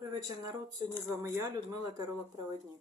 Добрий вечір, народ. Сьогодні з вами я, Людмила Теролог-Проводник.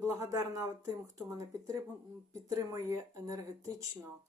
Благодарна тим, хто мене підтримує енергетично,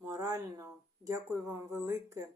морально. Дякую вам велике.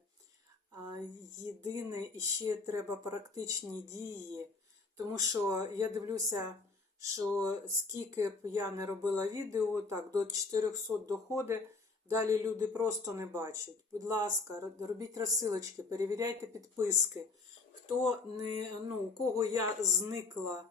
Єдине, і ще треба практичні дії, тому що я дивлюся, що скільки б я не робила відео, так, до 400 доходить, далі люди просто не бачать. Будь ласка, робіть розсилочки, перевіряйте підписки. Хто не, ну, кого я зникла,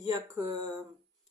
як е,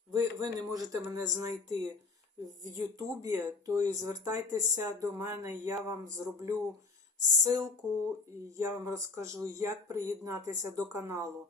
ви, ви не можете мене знайти в Ютубі, то і звертайтеся до мене, я вам зроблю ссылку, я вам розкажу, як приєднатися до каналу.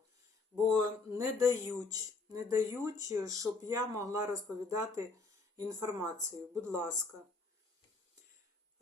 Бо не дають, не дають, щоб я могла розповідати інформацію. Будь ласка.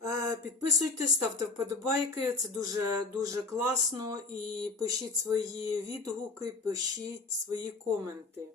Е, Підписуйтесь, ставте вподобайки, це дуже дуже класно. І пишіть свої відгуки, пишіть свої коменти.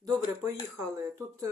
Добре, поїхали. Тут е,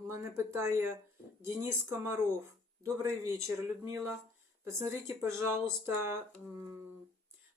мене питає Денис Комаров. Добрий вечір, Людмила. Посмотрите, пожалуйста,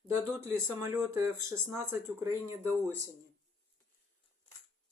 дадут ли самолеты F-16 Украине до осени?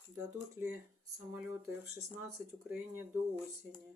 Дадут ли самолеты F-16 Украине до осени?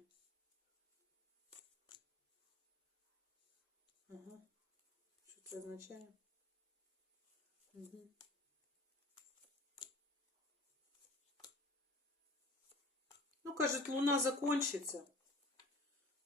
Ага. Що це означає? Угу. Ну, кажуть, луна закончиться.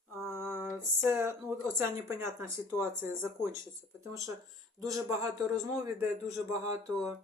А, Все, ну, оця непонятна ситуація закончиться. Тому що дуже багато розмов іде, дуже багато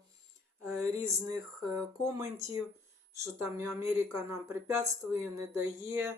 е, різних е, коментів, що там і Америка нам препятствує, не дає.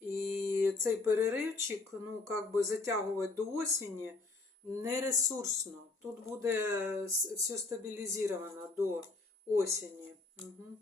І цей переривчик, ну, как би затягувати до осені не ресурсно. Тут буде все стабілізовано до осені. Угу.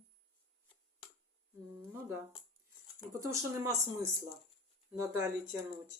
Ну да. Ну, тому що нема смисла надалі тягнути.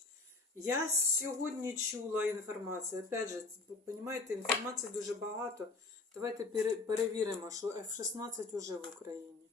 Я сьогодні чула інформацію. Опять же, розумієте, інформації дуже багато. Давайте перевіримо, що F-16 уже в Україні.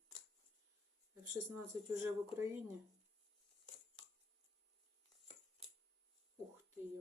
F-16 уже в Україні. Ух ти,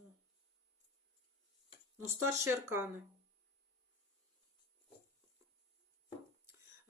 йо-моє. Ну, старші аркани.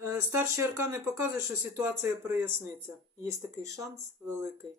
Е, Старші аркани показують, що ситуація проясниться. Є такий шанс великий,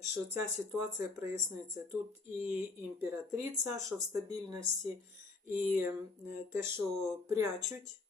що ця ситуація проясниться. Тут і імператриця, що в стабільності, і е, те, що прячуть,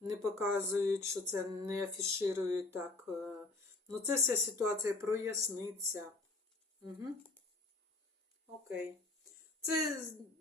не показують, що це не афіширують так. Ну, це вся ситуація проясниться. Угу. Окей. Це,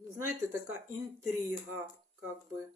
знаєте, така інтрига, як би.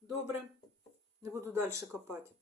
Добре. Не буду далі копати.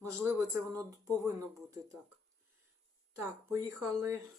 Можливо, це воно повинно бути так. Так, поїхали.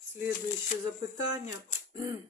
Слідуюче запитання.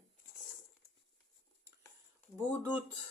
Будуть,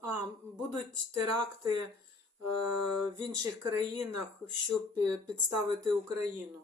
а, будуть теракти в інших країнах, щоб підставити Україну.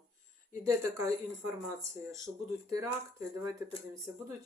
Іде така інформація, що будуть теракти. Давайте подивимося, будуть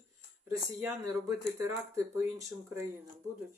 росіяни робити теракти по іншим країнам. Будуть?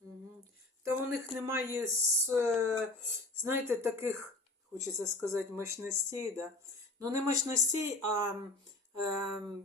Угу. Та у них немає, е, знаєте, таких, хочеться сказати, мощностей, да? Ну, не мощностей, а ем,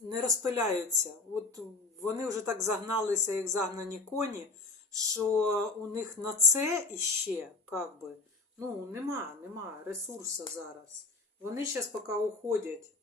не розпиляються. От вони вже так загналися, як загнані коні, що у них на це іще, як би, ну, нема, нема ресурсу зараз. Вони зараз поки уходять.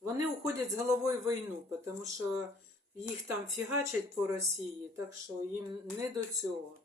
Вони уходять з головою війну, тому що їх там фігачать по Росії, так що їм не до цього.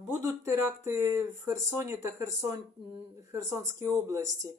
Будуть теракти в Херсоні та Херсон, Херсонській області,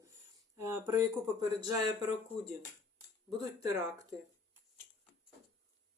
е, про яку попереджає Прокудін. Будуть теракти.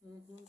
Угу.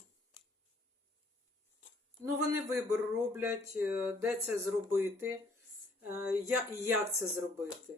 Ну, вони вибір роблять, е, де це зробити, е, як це зробити.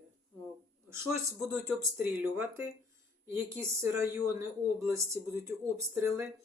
Щось будуть обстрілювати, якісь райони області будуть обстріли.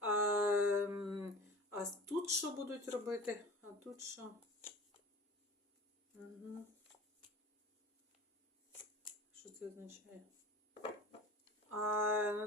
А, а тут що будуть робити? А тут що? Угу. Що це означає?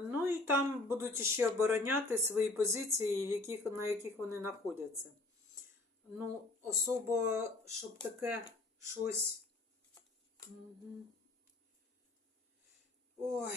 Ну і там будуть ще обороняти свої позиції, яких, на яких вони знаходяться. Ну, особо, щоб таке щось. Угу. Ой,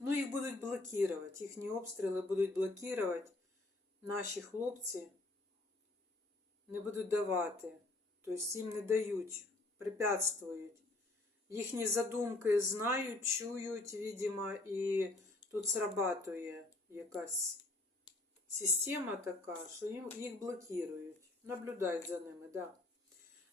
ну їх будуть блокувати, їхні обстріли будуть блокувати. Наші хлопці не будуть давати. Тобто їм не дають, препятствують. Їхні задумки знають, чують, видимо, і тут срабатує якась система така, що їх блокують. Наблюдають за ними, да.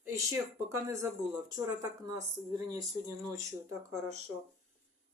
І ще поки не забула. Вчора так нас, вірніше, сьогодні ночі так хорошо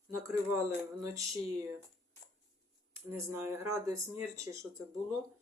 накривали вночі, не знаю, гради смерчі, що це було.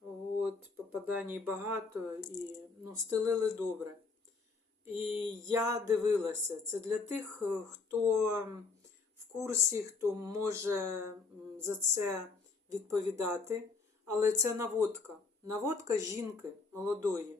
От, попадань багато і ну, стелили добре. І я дивилася, це для тих, е, хто в курсі, хто може за це відповідати. Але це наводка. Наводка жінки молодої.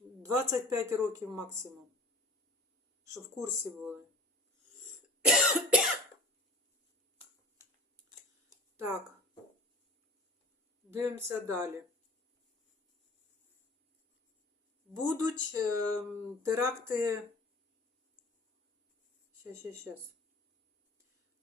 25 років максимум. Щоб в курсі були. Так. Дивимося далі. Будуть е, теракти. Щас, щас, щас.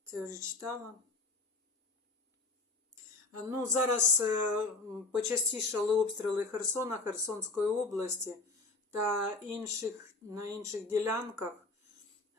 Це вже читала. Ну, зараз е, почастішали обстріли Херсона, Херсонської області та інших, на інших ділянках.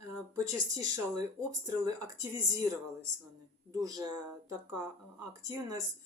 Е, Почастішали обстріли, активізувались вони. Дуже така активність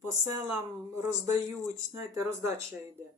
по селам роздають, знаєте, роздача йде.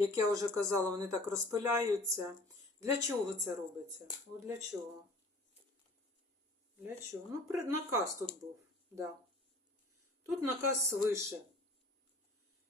Як я вже казала, вони так розпиляються. Для чого це робиться? От для чого? Для чого? Ну, наказ тут був, да. Тут наказ свыше.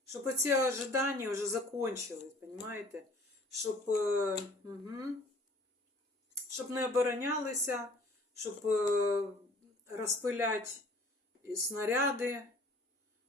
Щоб оці ожидання вже закончились, понимаете? Щоб, е, угу. щоб не оборонялися, щоб е, розпиляти снаряди.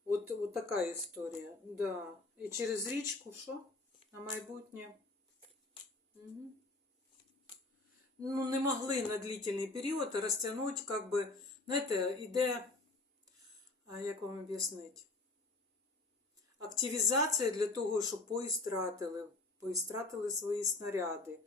От, от така історія. Да. І через річку що? На майбутнє. Угу. Ну, не могли на длительний період розтягнути, как би, знаєте, іде, а як вам об'яснити? Активізація для того, щоб поістратили, поістратили свої снаряди.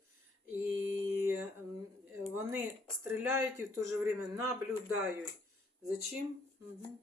І вони стріляють і в то же время наблюдають. За чим? Угу.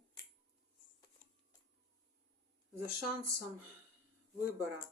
За шансом вибора.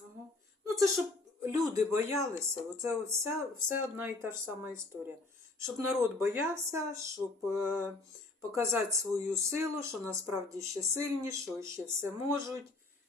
Ага. Ну, це щоб люди боялися. Оце все, все одна і та ж сама історія. Щоб народ боявся, щоб е, показати свою силу, що насправді ще сильні, що ще все можуть.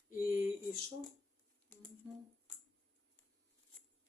І, і що? Угу.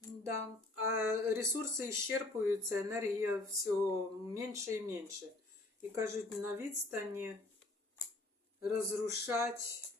Да. А ресурси ісчерпуються, енергія все менше і менше. І кажуть, на відстані розрушать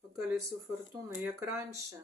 по колесу фортуни, як раніше.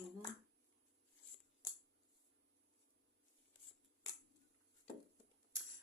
Угу.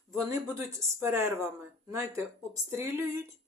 Вони будуть з перервами. Знаєте, обстрілюють,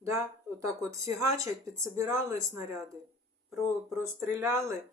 да, отак от фігачать, підсобирали снаряди, про, простріляли,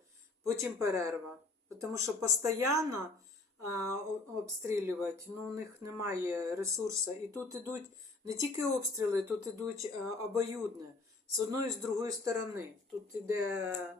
потім перерва. Тому що постійно а, обстрілювати, ну, у них немає ресурсу. І тут ідуть не тільки обстріли, тут ідуть а, обоюдне. З одної і з другої сторони. Тут іде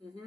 угу,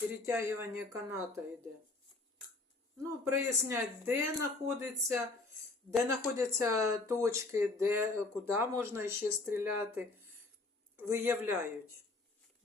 перетягування каната йде. Ну, прояснять, де знаходиться, де знаходяться точки, де, куди можна ще стріляти. Виявляють.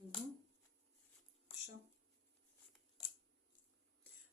Угу. Що?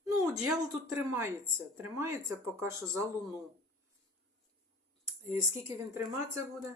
Ну, дьявол тут тримається. Тримається поки що за луну. І скільки він триматися буде?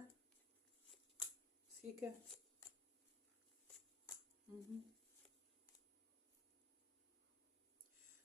Скільки? Угу.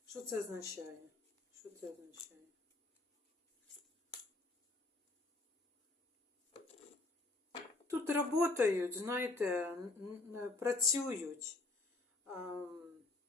Що це означає? Що це означає? Тут працюють, знаєте, працюють,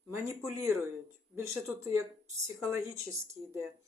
маніпулюють. Більше тут як психологічно йде.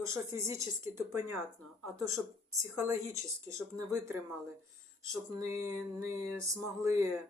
То, що фізично, то понятно, а то, що психологічно, щоб не витримали, щоб не, не змогли.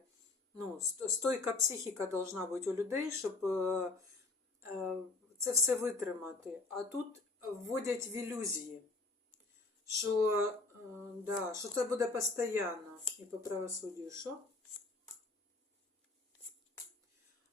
Ну, стойка психіка должна бути у людей, щоб е, е, це все витримати. А тут вводять в ілюзії, що, е, да, що це буде постійно і по правосуддю. Що?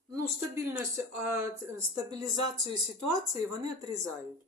Ну, стабільність, а стабілізацію ситуації вони отрізають,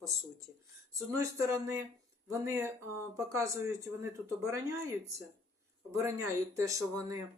по суті. З одної сторони, вони е, показують, вони тут обороняються, обороняють те, що вони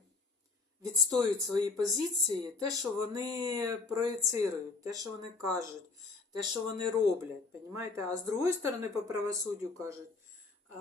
відстоюють свої позиції, те, що вони проєцирують, те, що вони кажуть, те, що вони роблять. Понімаєте? А з другої сторони, по правосуддю кажуть, е,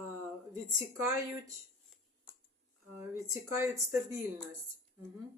відсікають, е, відсікають стабільність. Угу.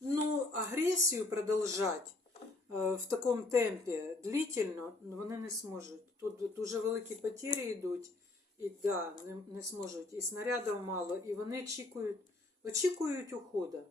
Ну, агресію продовжати е, в такому темпі длительно вони не зможуть. Тут дуже великі потери йдуть, і да, не, не зможуть. І снарядів мало, і вони очікують, очікують уходу.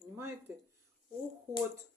Понимаєте? Уход.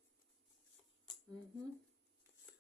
Угу.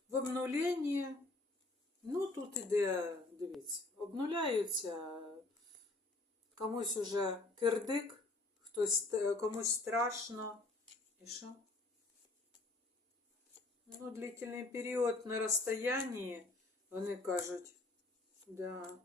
В обновленні, ну тут іде, дивіться, обнуляються комусь уже кирдик, хтось комусь страшно. І що? Ну, длительний період на розстоянні, вони кажуть, да.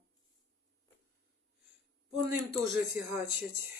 По ним теж фігачать.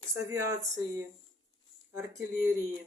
З авіації, артилерії.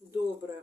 Добре.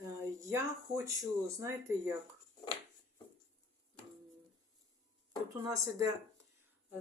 Е, Я хочу, знаєте як? М, Тут у нас іде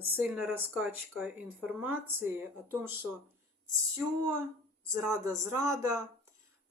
сильна розкачка інформації о том, що все, зрада, зрада.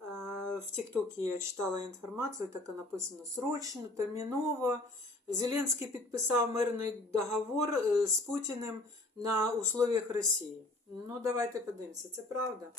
Е, В ТикТоке я читала інформацію, так і написано срочно, терміново. Зеленський підписав мирний договор е, з Путіним на условиях Росії. Ну, давайте подивимося, це правда.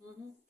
Угу.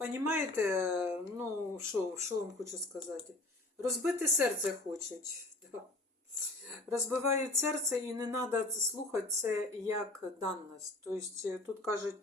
Понімаєте, ну, що, що вам хочу сказати? Розбити серце хочуть. Да. Розбивають серце і не треба слухати це як данність. Тобто тут кажуть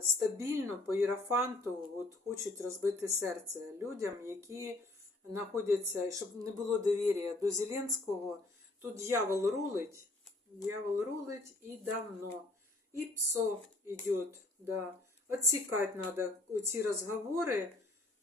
стабільно по іерафанту от, хочуть розбити серце людям, які знаходяться, щоб не було довір'я до Зеленського. Тут дьявол рулить, дьявол рулить і давно. І псо йде, да. Отсекать надо ці розговори,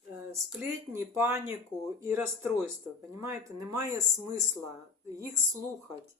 е, сплетні, паніку і розстройство. Понимаєте? Немає смисла їх слухати.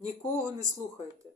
Нікого не слухайте.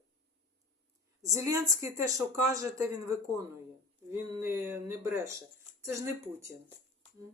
Зеленський те, що каже, те він виконує. Він не, не бреше. Це ж не Путін. Угу.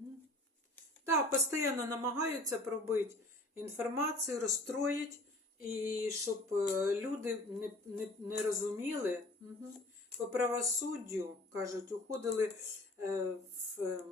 Так, постійно намагаються пробити інформацію, розстроїть, і щоб е, люди не, не, не розуміли. Угу. По правосуддю, кажуть, уходили е, в е,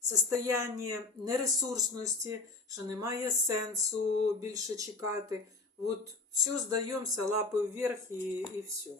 состояние нересурсності, що немає сенсу більше чекати. От все здаємося, лапи вверх і, і все.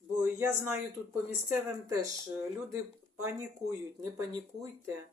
Бо я знаю тут по місцевим теж люди панікують. Не панікуйте,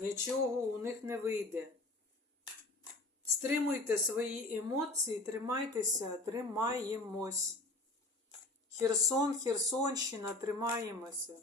нічого у них не вийде. Стримуйте свої емоції, тримайтеся, тримаємось. Херсон, Херсонщина, тримаємося.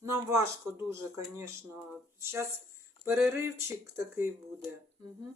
Нам важко дуже, звісно. Зараз переривчик такий буде. Угу.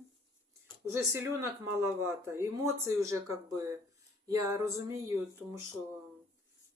Уже сіленок маловато. Емоції вже, как би, я розумію, тому що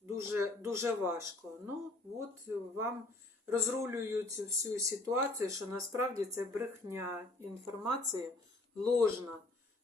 дуже, дуже важко. Ну, от вам розрулюють всю ситуацію, що насправді це брехня інформації ложна.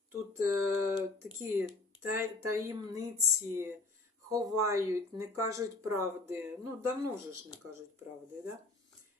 Тут е, такі та- таємниці ховають, не кажуть правди. Ну, давно вже ж не кажуть правди, да?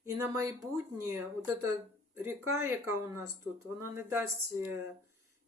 І на майбутнє, от ця ріка, яка у нас тут, вона не дасть е,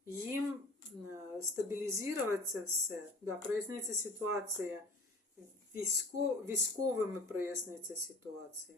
їм е, стабілізувати це все. Да, проясниться ситуація. Військо, військовими проясниться ситуація.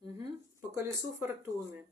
Угу. По колесу фортуни.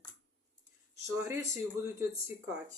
Що агресію будуть відсікати.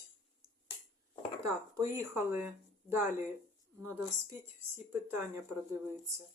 Так, поїхали далі. Надо вспіть всі питання продивитися.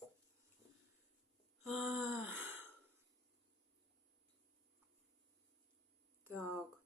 Так.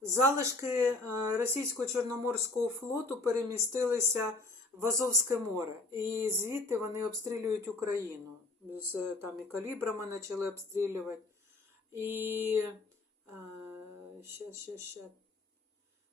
Залишки е, російського Чорноморського флоту перемістилися в Азовське море. І звідти вони обстрілюють Україну. З, там і калібрами почали обстрілювати. І е, ще, ще, ще.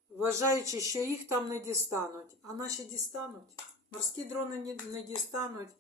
вважаючи, що їх там не дістануть. А наші дістануть. Морські дрони не, дістануть,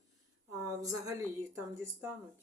а взагалі їх там дістануть.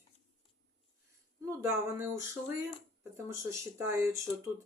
Ну да, вони ушли, тому що вважають, що тут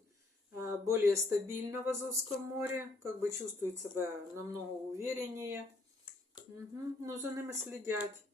более стабильно в Азовском море, как бы чувствуют себя намного увереннее. Угу. Ну, за ними следять.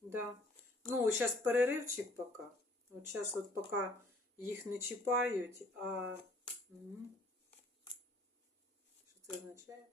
Да. Ну, зараз переривчик поки. От зараз от поки їх не чіпають, а. Що це означає?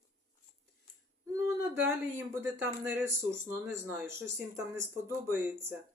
Ну, надалі їм буде там нересурсно, не знаю. Щось їм там не сподобається.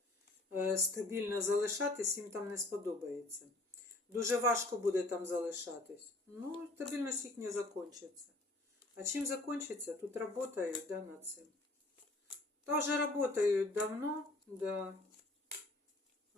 Е, Стабільно залишатись їм там не сподобається. Дуже важко буде там залишатись. Ну, стабільність їх не закінчиться. А чим закінчиться? Тут працюють да, над цим. Та вже працюють давно, да.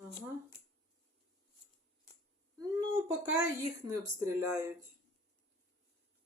Ага. Ну, поки їх не обстріляють.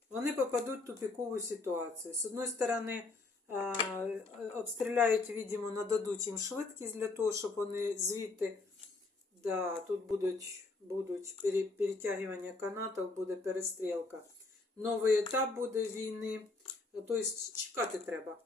Вони попадуть в тупикову ситуацію. З одної сторони, обстріляють, видимо, нададуть їм швидкість для того, щоб вони звідти, да, тут будуть, будуть перетягування канатів, буде перестрілка. Новий етап буде війни. Тобто чекати треба.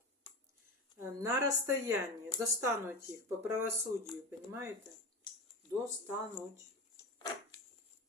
Е, На розстоянні достануть їх по правосуддю, розумієте? Достануть.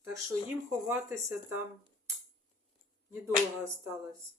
Так що їм ховатися там недовго осталось.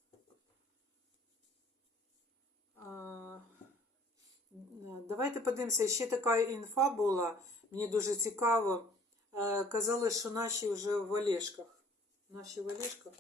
Давайте подивимося, ще така інфа була. Мені дуже цікаво. Е, Казали, що наші вже в Олешках. Наші в Олешках?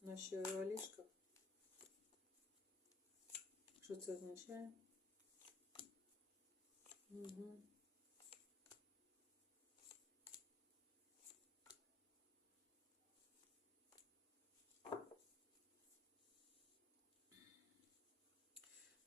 Наші в Олешках. Що це означає? Угу.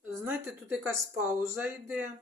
Знаєте, тут якась пауза йде.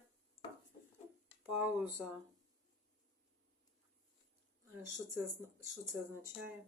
Пауза. Е, Що це, що це означає?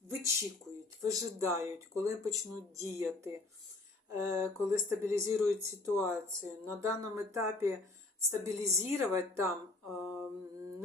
Вичікують, вижидають, коли почнуть діяти, е, коли стабілізують ситуацію. На даному етапі стабілізувати там е,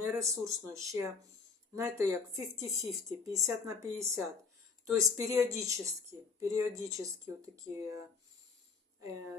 нересурсно ще, знаєте, як 50-50, 50 на 50. То есть періодически, періодически такі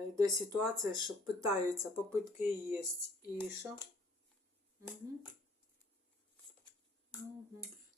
йде ситуація, що питаються, попитки є. І що?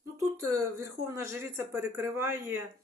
Ну тут е, Верховна Жриця перекриває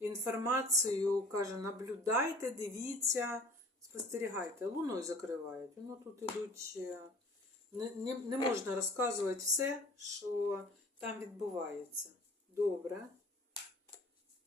інформацію, каже, наблюдайте, дивіться, спостерігайте. Луною закривають. Ну тут ідуть. е, Не, не, не можна розказувати все, що там відбувається. Добре.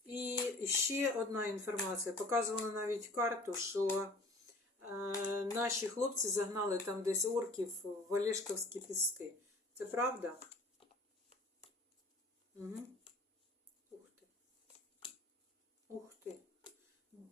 І ще одна інформація. Показували навіть карту, що наші хлопці загнали там десь орків в Олешковські піски. Це правда? Угу. Ух ти. Ух ти.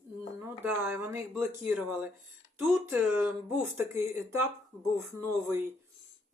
Ну так, да, вони їх блокували. Тут е, був такий етап, був новий,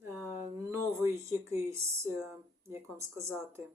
е, новий якийсь, е, як вам сказати,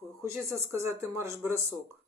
Хочеться сказати марш-бросок.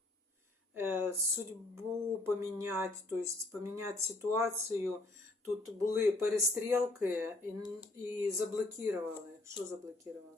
Е, Судьбу поміняти, тобто поміняти ситуацію. Тут були перестрілки і, і заблокували. Що заблокували?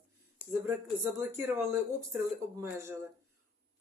Заблокували обстріли, обмежили.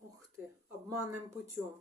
Ух ти, обманним путем.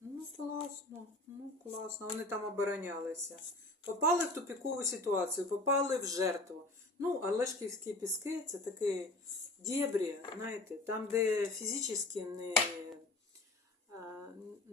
Ну, класно, ну класно. Вони там оборонялися. Попали в тупікову ситуацію, попали в жертву. Ну, а Лешківські піски це такі дебрі, знаєте, там, де фізично не,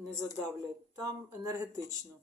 не задавлять, там енергетично.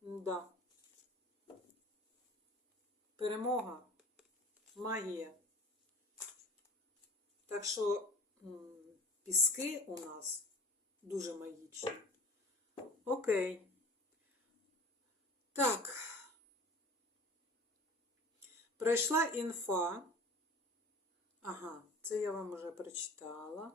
Да. Перемога, магія. Так що піски у нас дуже магічні. Окей. Так. Пройшла інфа. Ага, це я вам вже прочитала.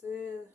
Це.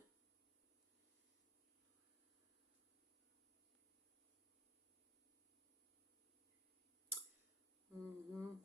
Угу.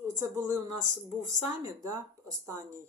Оце були у нас був саміт, да, останній,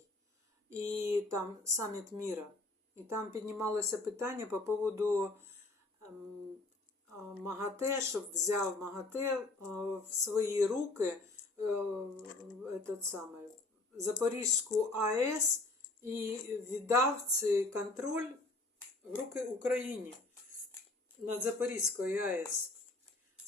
і там саміт міра. І там піднімалося питання по поводу ем, МАГАТЕ, щоб взяв МАГАТЕ е, в свої руки е, этот самий, Запорізьку АЕС і віддав цей контроль в руки Україні над Запорізькою АЕС.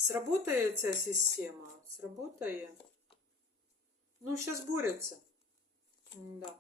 Сработає ця система? Сработає? Ну, зараз борються. Да.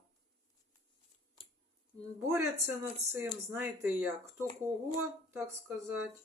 Борються над цим, знаєте як, хто кого, так сказати.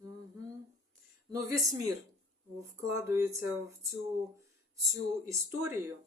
Угу. Ну, весь мір вкладається в цю всю історію.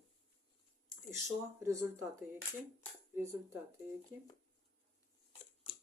І що? Результати які? Результати які?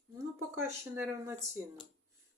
Ну, поки ще не рівноцінно.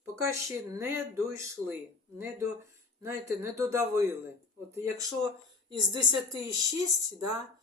Поки ще не дійшли, не до, знаєте, не додавили. От якщо із 10 6, да,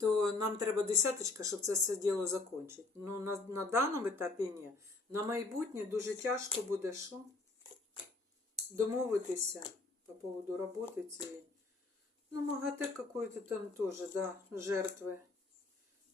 то нам треба десяточка, щоб це все діло закінчити. Ну, на, на даному етапі ні. На майбутнє дуже тяжко буде що? Домовитися по поводу роботи цієї. Ну, МАГАТЕ какой-то там тоже, да, жертви.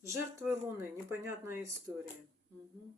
Жертви Луни, непонятна історія. Угу.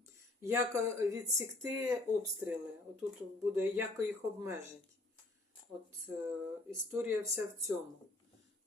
Як е, відсікти обстріли? Отут буде, як їх обмежити. От е, історія вся в цьому.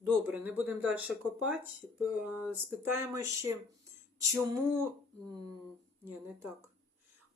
Добре, не будемо далі копати. Е, Спитаємо ще, чому. Ні, не так.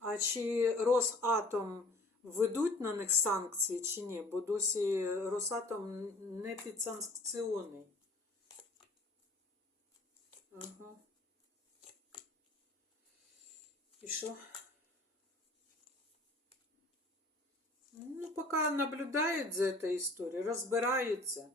А чи Росатом ведуть на них санкції чи ні? Бо досі Росатом не підсанкціонний. Ага. І? Ну, поки наблюдають за цією історією, розбираються.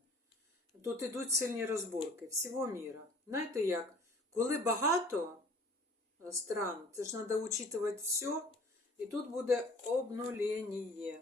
Тут ідуть сильні розборки всього міра. Знаєте як? Коли багато е, стран, це ж треба учитувати все, і тут буде обнулення.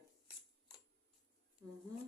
Угу.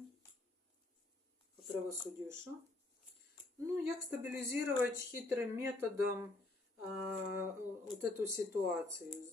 По правосуддю що? Ну, як стабілізувати хитрим методом а, от эту ситуацію.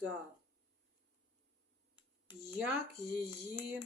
Да. Як її,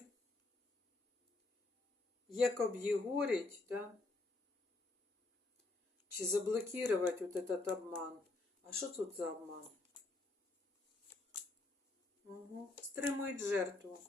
як об'єгорить, да? Чи заблокувати вот этот обман? А що тут за обман? Угу. Стримують жертву.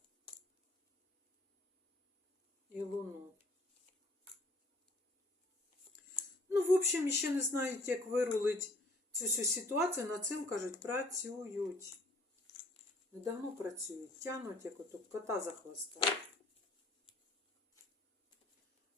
І луну. Ну, в общем, ще не знають, як вирулить цю всю ситуацію. Над цим, кажуть, працюють. Недавно працюють, тянуть, як ото кота за хвоста.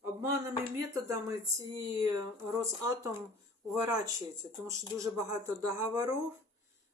Обманними методами ці Росатом уворачується, тому що дуже багато договорів,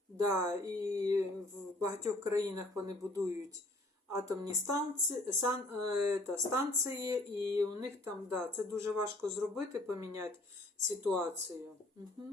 да, і в багатьох країнах вони будують атомні станції, сан, е, та, станції, і у них там, да, це дуже важко зробити, поміняти ситуацію. Угу.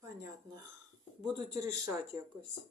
Понятно. Будуть рішати якось.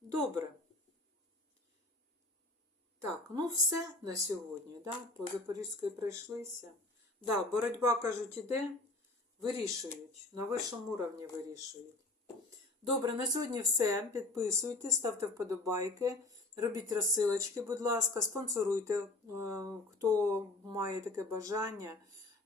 Добре. Так, ну все на сьогодні, да? по Запорізької пройшлися. Да, боротьба, кажуть, іде, вирішують. На вищому рівні вирішують. Добре, на сьогодні все. Підписуйтесь, ставте вподобайки, робіть розсилочки, будь ласка, спонсоруйте, е, хто має таке бажання.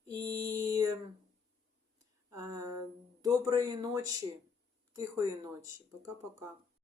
І доброї ночі, тихої ночі. Пока-пока.